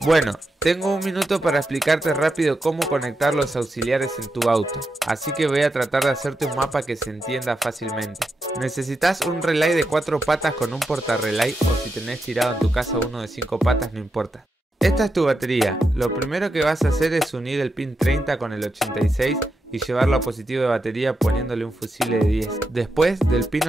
Bueno, tengo un minuto para explicarte rápido cómo conectar los auxiliares en tu auto, así que voy a tratar de hacerte un mapa que se entienda fácilmente. Necesitas un relay de 4 patas con un portarrelay o si tenés tirado en tu casa uno de 5 patas no importa. Esta es tu batería, lo primero que vas a hacer es unir el pin 30 con el 86 y llevarlo a positivo de batería poniéndole un fusible de 10. Después del pin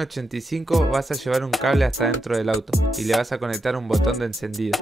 85 vas a llevar un cable hasta dentro del auto y le vas a conectar un botón de encendido.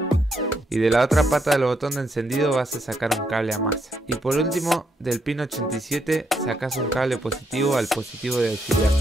Y de la otra pata del botón de encendido vas a sacar un cable a masa. Y por último, del pin 87 sacas un cable positivo al positivo de auxiliar.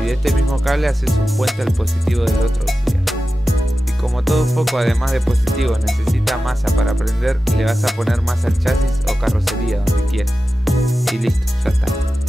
Y de este mismo cable haces un puente al positivo del otro auxiliar. Y como todo foco además de positivo necesita masa para prender, le vas a poner masa al chasis o carrocería donde quieras. Lito, já tá.